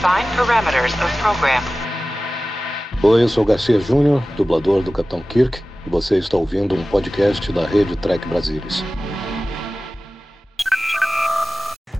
Define parameters of program. Oi, eu sou Garcia Júnior, dublador do Capitão Kirk, e você está ouvindo um podcast da rede Trek Brasilis.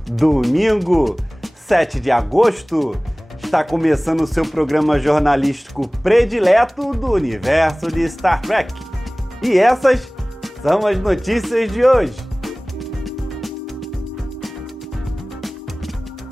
Domingo, 7 de agosto, está começando o seu programa jornalístico predileto do universo de Star Trek. E essas são as notícias de hoje.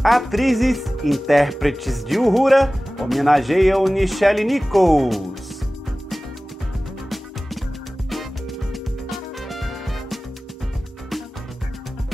Atrizes, intérpretes de Uhura homenageiam Nichelle Nichols.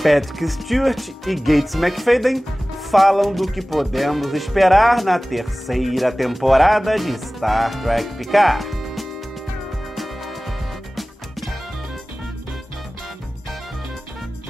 Patrick Stewart e Gates McFadden falam do que podemos esperar na terceira temporada de Star Trek Picard.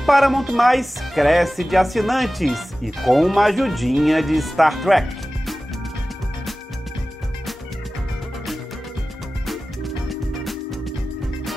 Paramount Mais cresce de assinantes e com uma ajudinha de Star Trek.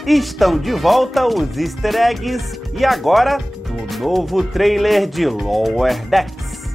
Estão de volta os easter eggs e agora do novo trailer de Lower Decks.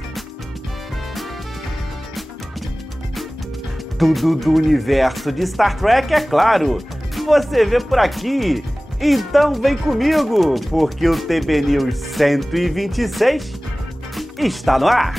Tudo do universo de Star Trek, é claro, você vê por aqui. Então vem comigo, porque o TB News 126 está no ar.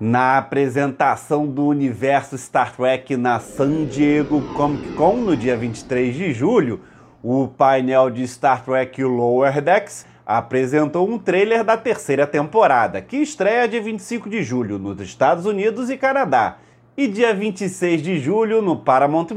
Na apresentação do universo Star Trek na San Diego Comic Con no dia 23 de julho, o painel de Star Trek Lower Decks apresentou um trailer da terceira temporada, que estreia dia 25 de julho nos Estados Unidos e Canadá, e dia 26 de julho no Paramount+,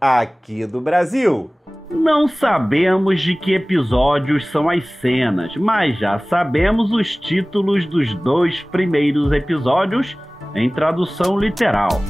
aqui do Brasil. Não sabemos de que episódios são as cenas, mas já sabemos os títulos dos dois primeiros episódios em tradução literal.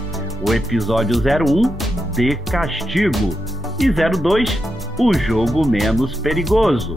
O episódio 01, De Castigo, e 02, O Jogo Menos Perigoso.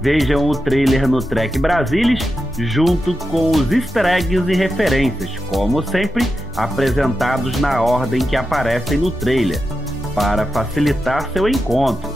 Vejam o trailer no Trek Brasilis, junto com os easter eggs e referências, como sempre, apresentados na ordem que aparecem no trailer para facilitar seu encontro,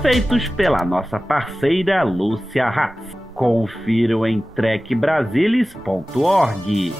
feitos pela nossa parceira Lúcia Hatz. Confiram em trekbrasilis.org.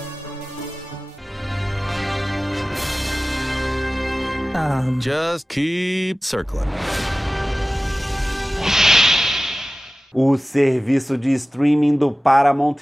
Um, Just keep circling. O serviço de streaming do Paramount+,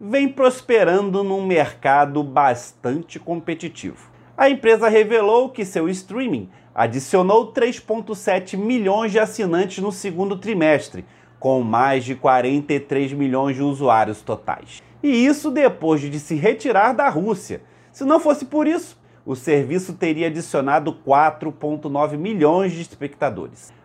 vem prosperando num mercado bastante competitivo. A empresa revelou que seu streaming adicionou 3,7 milhões de assinantes no segundo trimestre, com mais de 43 milhões de usuários totais. E isso depois de se retirar da Rússia. Se não fosse por isso, o serviço teria adicionado 4,9 milhões de espectadores.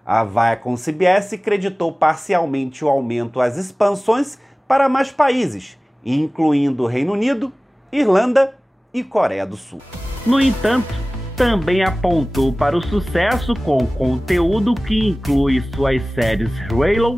A Viacom CBS creditou parcialmente o aumento às expansões para mais países, incluindo Reino Unido, Irlanda e Coreia do Sul. No entanto, também apontou para o sucesso com conteúdo que inclui suas séries Halo,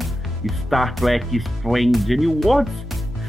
Star Trek Strange New Worlds,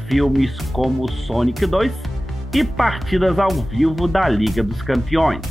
filmes como Sonic 2 e partidas ao vivo da Liga dos Campeões.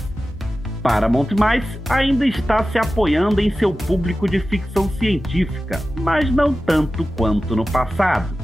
Paramount Mais ainda está se apoiando em seu público de ficção científica, mas não tanto quanto no passado.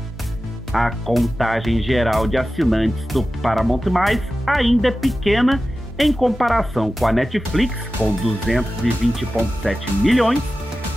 A contagem geral de assinantes do Paramount Mais ainda é pequena em comparação com a Netflix, com 220,7 milhões,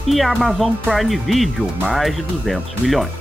e a Amazon Prime Video, mais de 200 milhões.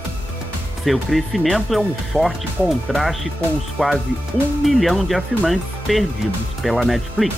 Seu crescimento é um forte contraste com os quase um milhão de assinantes perdidos pela Netflix.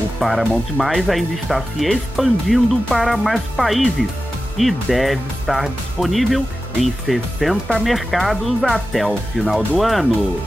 O Paramount Mais ainda está se expandindo para mais países e deve estar disponível em 60 mercados até o final do ano.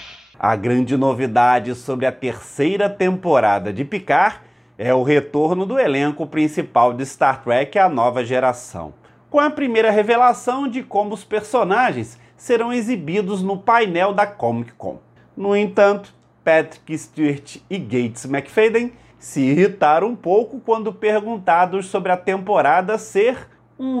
A grande novidade sobre a terceira temporada de Picard é o retorno do elenco principal de Star Trek A Nova Geração, com a primeira revelação de como os personagens serão exibidos no painel da Comic Con. No entanto, Patrick Stewart e Gates McFadden se irritaram um pouco quando perguntados sobre a temporada ser um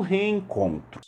reencontro.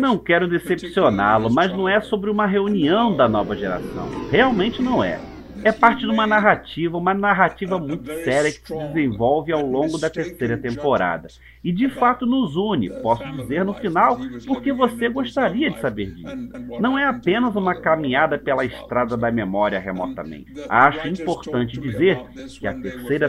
Não quero decepcioná-lo, mas não é sobre uma reunião da nova geração. Realmente não é é parte de uma narrativa, uma narrativa muito séria que se desenvolve ao longo da terceira temporada. E de fato nos une, posso dizer no final, porque você gostaria de saber disso. Não é apenas uma caminhada pela estrada da memória remotamente. Acho importante dizer que a terceira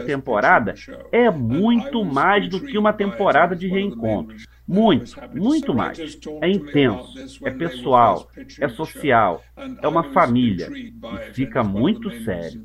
temporada é muito mais do que uma temporada de reencontros. Muito, muito mais. É intenso, é pessoal, é social, é uma família e fica muito sério.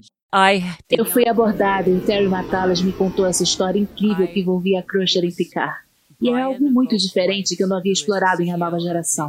Eu fui abordada e Terry Matalas me contou essa história incrível que envolvia a Crusher em Picard. E é algo muito diferente que eu não havia explorado em A Nova Geração.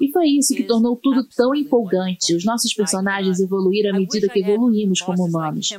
E foi isso que tornou tudo tão empolgante. Os nossos personagens evoluíram à medida que evoluímos como humanos.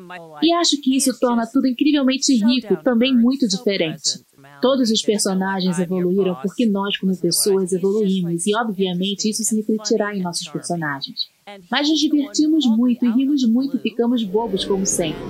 E acho que isso torna tudo incrivelmente rico, também muito diferente. Todos os personagens evoluíram porque nós, como pessoas, evoluímos, e obviamente isso se refletirá em nossos personagens. Mas nos divertimos muito e rimos muito e ficamos bobos como sempre.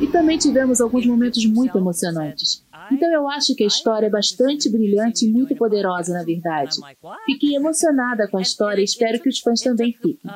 E também tivemos alguns momentos muito emocionantes. Então eu acho que a história é bastante brilhante e muito poderosa, na verdade. Fiquei emocionada com a história e espero que os fãs também fiquem.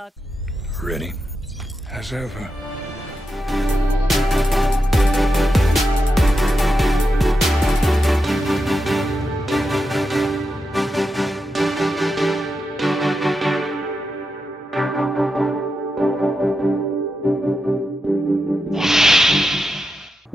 Ready as ever.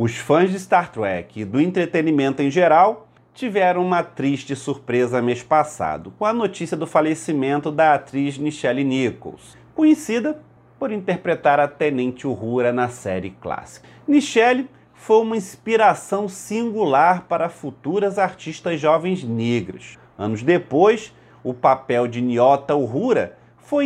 Os fãs de Star Trek e do entretenimento em geral tiveram uma triste surpresa mês passado com a notícia do falecimento da atriz Nichelle Nichols, conhecida por interpretar a Tenente Uhura na série clássica. Nichelle foi uma inspiração singular para futuras artistas jovens negras. Anos depois, o papel de Nyota Uhura foi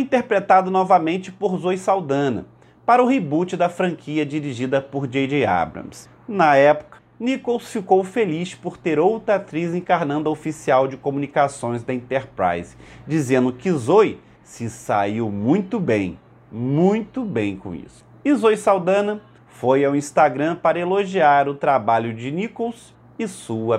interpretado novamente por Zoe Saldana, para o reboot da franquia dirigida por J.J. Abrams. Na época, Nichols ficou feliz por ter outra atriz encarnando a oficial de comunicações da Enterprise, dizendo que Zoe se saiu muito bem, muito bem com isso. E Zoe Saldana foi ao Instagram para elogiar o trabalho de Nichols e sua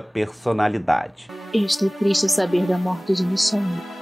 personalidade. Estou triste saber da morte de Nichols.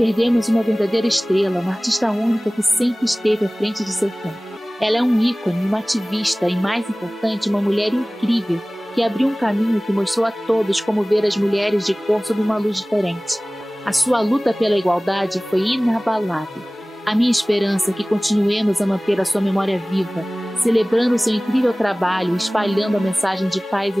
Perdemos uma verdadeira estrela, uma artista única que sempre esteve à frente de seu tempo. Ela é um ícone, uma ativista e, mais importante, uma mulher incrível que abriu um caminho que mostrou a todos como ver as mulheres de cor sob uma luz diferente. A sua luta pela igualdade foi inabalável. A minha esperança é que continuemos a manter a sua memória viva, celebrando seu incrível trabalho, espalhando a mensagem de paz e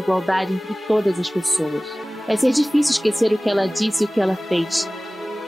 igualdade entre todas as pessoas. Vai ser difícil esquecer o que ela disse e o que ela fez,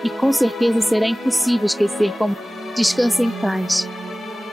e com certeza será impossível esquecer como descansa em paz,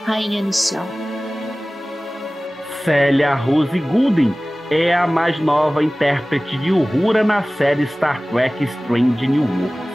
Rainha Michelle. Célia Rose Goulding é a mais nova intérprete de Uhura na série Star Trek Strange New Worlds.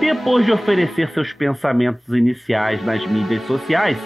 Depois de oferecer seus pensamentos iniciais nas mídias sociais,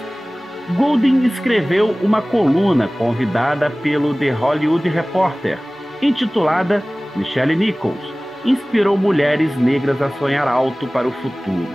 Goulding escreveu uma coluna convidada pelo The Hollywood Reporter, intitulada Michelle Nichols, inspirou mulheres negras a sonhar alto para o futuro.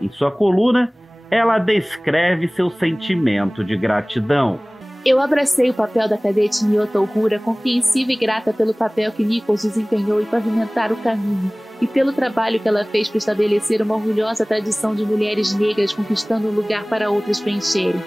Em sua coluna, ela descreve seu sentimento de gratidão. Eu abracei o papel da cadete Nyota Uhura, compreensiva e grata pelo papel que Nichols desempenhou em pavimentar o caminho e pelo trabalho que ela fez para estabelecer uma orgulhosa tradição de mulheres negras conquistando um lugar para outras preencherem.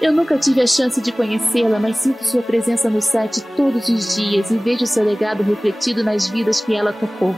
Eu nunca tive a chance de conhecê-la, mas sinto sua presença no set todos os dias e vejo seu legado refletido nas vidas que ela tocou.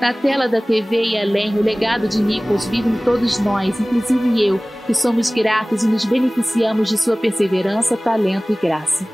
Na tela da TV e além, o legado de Nichols vive em todos nós, inclusive eu, que somos gratos e nos beneficiamos de sua perseverança, talento e graça.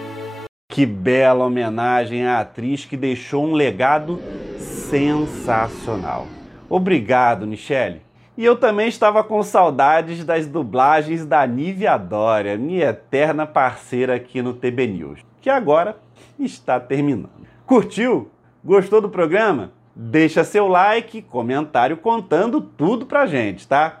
Que bela homenagem à atriz que deixou um legado sensacional. Obrigado, Michele. E eu também estava com saudades das dublagens da Nívia Dória, minha eterna parceira aqui no TB News, que agora está terminando. Curtiu? Gostou do programa? Deixa seu like, comentário contando tudo pra gente, tá?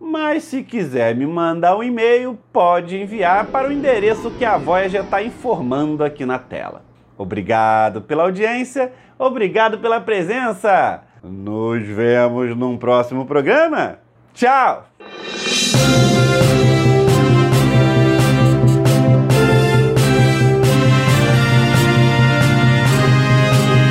Mas se quiser me mandar um e-mail, pode enviar para o endereço que a Voyager está informando aqui na tela. Obrigado pela audiência, obrigado pela presença! Nos vemos num próximo programa. Tchau!